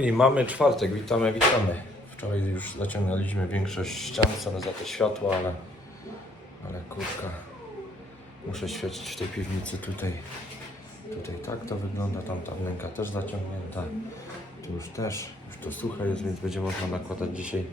i mamy czwartek, witamy, witamy. Wczoraj już zaciągnęliśmy większość ścian, same za te światła, ale, ale kurka, muszę świecić w tej piwnicy tutaj. Tutaj tak to wygląda, tam ta wnęka też zaciągnięta. Tu już też, już to suche jest, więc będzie można nakładać dzisiaj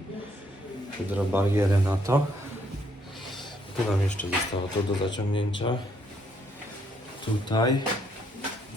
hydrobarierę na to. Tu nam jeszcze zostało to do zaciągnięcia. Tutaj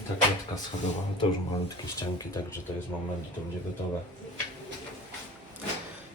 ta klatka schodowa, to już malutkie ścianki, także to jest moment, to będzie gotowe.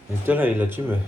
I tyle i lecimy.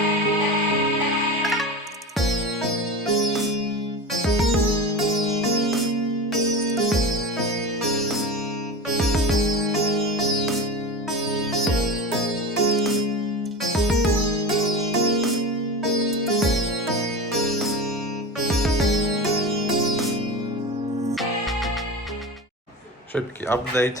Szybki update.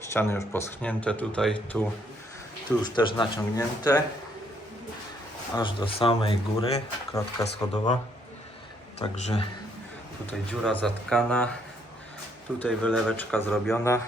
Ściany już poschnięte tutaj, tu, tu już też naciągnięte. Aż do samej góry, klatka schodowa. Także tutaj dziura zatkana. Tutaj wyleweczka zrobiona.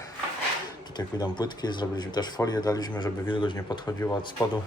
Tutaj pójdą płytki, zrobiliśmy też folię, daliśmy, żeby wilgoć nie podchodziła od spodu.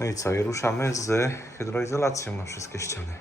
No i co? I ruszamy z hydroizolacją na wszystkie ściany.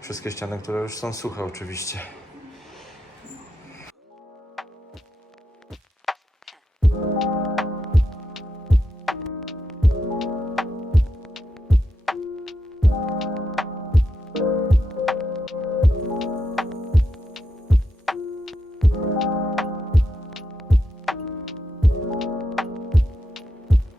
Wszystkie ściany, które już są suche oczywiście.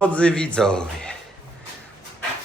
Drodzy widzowie,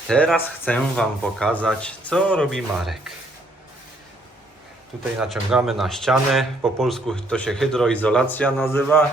teraz chcę Wam pokazać, co robi Marek. Tutaj naciągamy na ścianę. Po polsku to się hydroizolacja nazywa.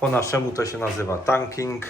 Po naszemu to się nazywa tanking.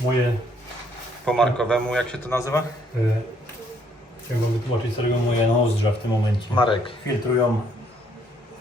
Moje, Po markowemu jak się to nazywa? e, chciałbym wytłumaczyć, co robią moje nozdrza w tym momencie. Marek. Filtrują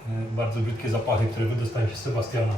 e, bardzo brzydkie zapachy, które wydostają się z Sebastiana.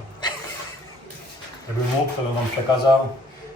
Jakbym mógł, to bym Wam przekazał.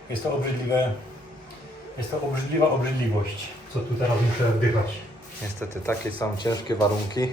Jest to obrzydliwe, jest to obrzydliwa obrzydliwość, co tu teraz muszę wdychać. Niestety takie są ciężkie warunki.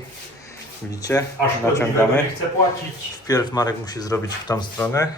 Widzicie? Aż szkodliwego nie Naciągamy. chcę płacić. Wpierw Marek musi zrobić w tą stronę.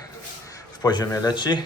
W poziomie leci.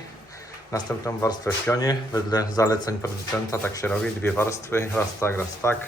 Następną warstwę w pionie. Wedle zaleceń producenta tak się robi. Dwie warstwy. Raz tak, raz tak.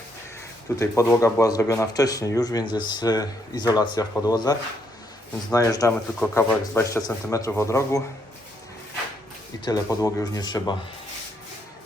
Tutaj podłoga była zrobiona wcześniej już, więc jest y, izolacja w podłodze. Więc najeżdżamy tylko kawałek z 20 cm od rogu. I tyle podłogi już nie trzeba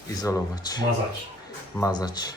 izolować, Mazać. mazać.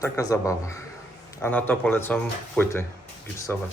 Taka zabawa. A na to polecą płyty gipsowe.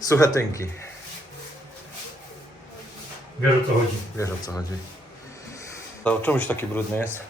Suche tynki. Wiesz o co chodzi. Wiesz o co chodzi. To czemuś taki brudny jest?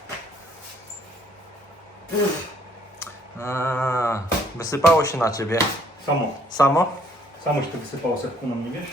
A, wysypało się na ciebie. Samo. Samo? Samo się to wysypało setku na mnie, wiesz?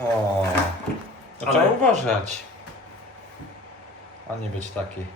O, to Ale- trzeba uważać. A nie być taki.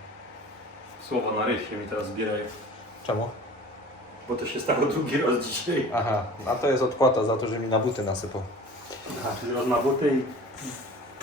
Słowa na rysie mi teraz zbierają. Czemu? Bo to się stało drugi raz dzisiaj. Aha, a to jest odpłata za to, że mi na buty nasypał. Aha, czyli raz na buty i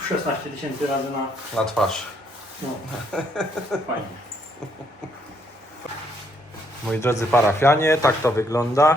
16 tysięcy razy na... Na twarz. No, fajnie. Moi drodzy parafianie, tak to wygląda.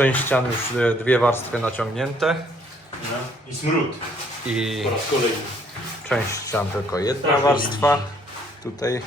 Część ścian już e, dwie warstwy naciągnięte No. I smród i po raz kolejny. część ścian tylko jedna Strasznie warstwa. Tutaj,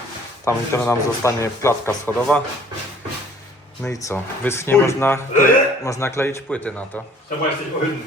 tam to nam zostanie klatka schodowa. No i co? Wyschnie, Uj. można, klei, można kleić płyty na to. Czemu jesteś ohydny?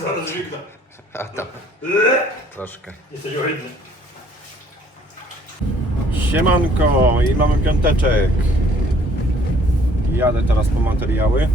Zaraz żygna. A tam. Troszkę. Jesteś ohydny. Siemanko i mamy piąteczek. Jadę teraz po materiały.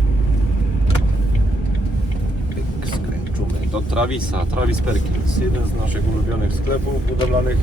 Skręcimy do Travisa. Travis Perkins, jeden z naszych ulubionych sklepów budowlanych.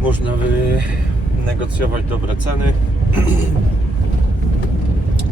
Można wynegocjować dobre ceny.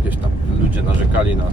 Gdzieś tam ludzie narzekali na,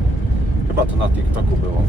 chyba to na TikToku było.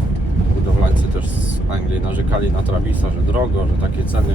Budowlańcy też z Anglii narzekali na Travisa, że drogo, że takie ceny.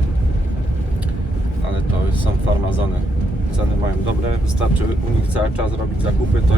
ale to są farmazony. Ceny mają dobre, wystarczy u nich cały czas robić zakupy, to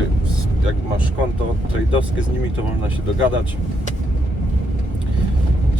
jak masz konto trade'owskie z nimi, to można się dogadać.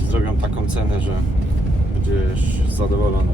Zrobią taką cenę, że będziesz zadowolony.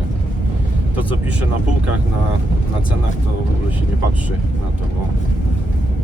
To co pisze na półkach, na, na cenach, to w ogóle się nie patrzy na to, bo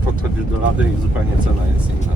podchodzisz do lady i zupełnie cena jest inna.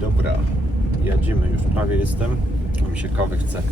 Dobra, jadzimy, już prawie jestem. A mi się kawy chce.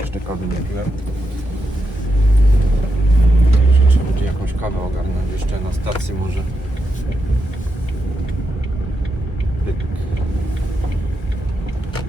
Jeszcze kawy nie piłem. Jakąś kawę ogarnąć jeszcze na stacji może. Pyk.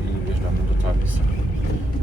I wjeżdżamy do Travis.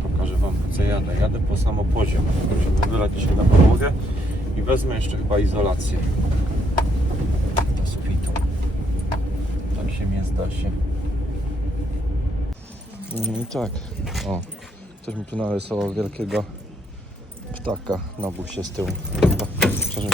Pokażę Wam co jadę. Jadę po samopoziom. Musimy wylać dzisiaj na podłogę i wezmę jeszcze chyba izolację do sufitu. Tak się nie zda się. I tak. O, ktoś mi tu narysował wielkiego ptaka na busie z tyłu. Szczerze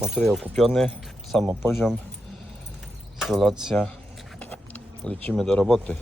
Materiał kupiony, samopoziom, izolacja. Lecimy do roboty.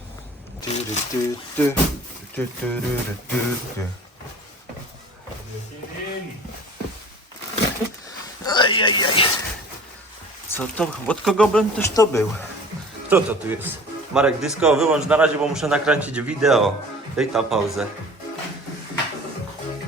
Ajajaj. Co to? Od kogo bym też to był? Kto to tu jest? Marek Dysko, wyłącz na razie, bo muszę nakręcić wideo. Daj ta pauzę.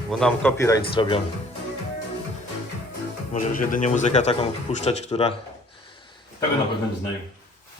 Bo nam copyright zrobią. Możesz jedynie muzykę taką puszczać, która Tego na pewno nie znają.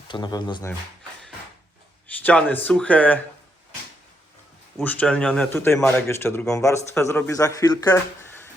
to na pewno znają. Ściany suche, uszczelnione. Tutaj Marek jeszcze drugą warstwę zrobi za chwilkę.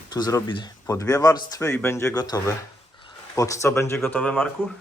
Tu zrobi po dwie warstwy i będzie gotowe. Pod co będzie gotowe, Marku?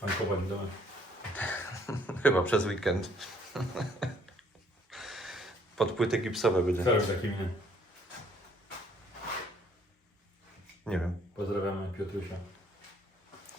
Tankować domu. Chyba przez weekend. Pod płyty gipsowe będzie. Teraz taki mnie. Nie wiem. Pozdrawiamy Piotrusia.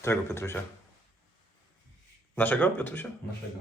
Którego Piotrusia? Naszego Piotrusia? Naszego.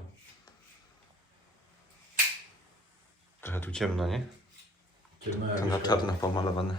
Trochę tu ciemno, nie? Ciemno jak To na czarno pomalowane.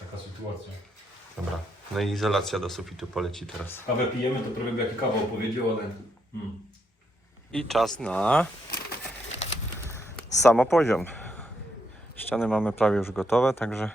Taka sytuacja. Dobra. No i izolacja do sufitu poleci teraz. Kawę pijemy, to prawie by jaki kawał powiedział, ale... Hmm. I czas na samopoziom. Ściany mamy prawie już gotowe, także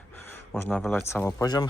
można wylać samopoziom.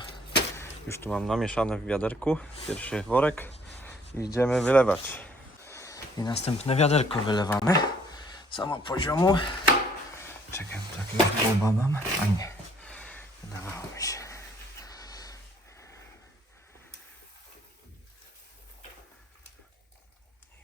Już tu mam namieszane w wiaderku. Pierwszy worek. I idziemy wylewać. I następne wiaderko wylewamy. Samopoziomu. Czekam, takiego boba mam. A nie. Wydawało mi się.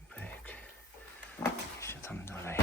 I pyk. się tam dalej.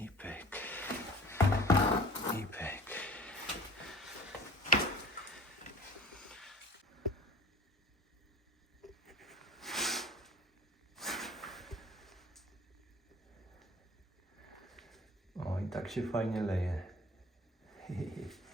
I pyk. I pyk. O, i tak się fajnie leje.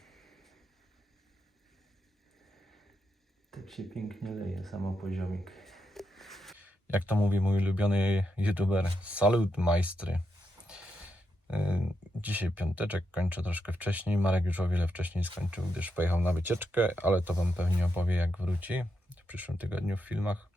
Tak się pięknie leje samopoziomik. Jak to mówi mój ulubiony youtuber, salut majstry. Yy, Dzisiaj piąteczek, kończę troszkę wcześniej. Marek już o wiele wcześniej skończył, gdyż pojechał na wycieczkę, ale to Wam pewnie opowie jak wróci w przyszłym tygodniu w filmach.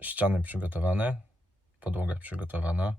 Ściany przygotowane, podłoga przygotowana,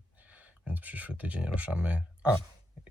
więc przyszły tydzień ruszamy. A,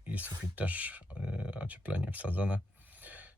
i sufit też yy, ocieplenie wsadzone,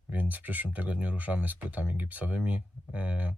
więc w przyszłym tygodniu ruszamy z płytami gipsowymi. Yy,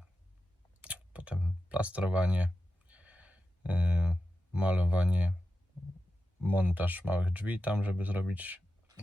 potem plastrowanie, yy, malowanie, montaż małych drzwi tam, żeby zrobić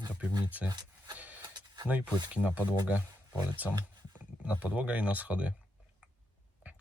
do piwnicy. No i płytki na podłogę polecam. Na podłogę i na schody.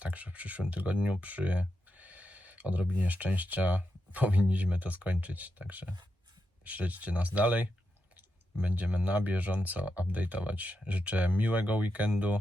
Także w przyszłym tygodniu przy odrobinie szczęścia powinniśmy to skończyć. Także śledźcie nas dalej. Będziemy na bieżąco update'ować. Życzę miłego weekendu.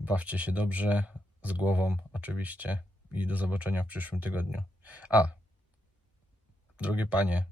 Bawcie się dobrze, z głową oczywiście i do zobaczenia w przyszłym tygodniu. A, drogie panie,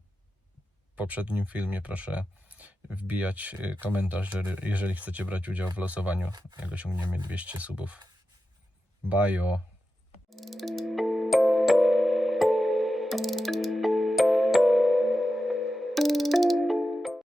w poprzednim filmie proszę wbijać y, komentarz, że- jeżeli chcecie brać udział w losowaniu, jak osiągniemy 200 subów. Bajo.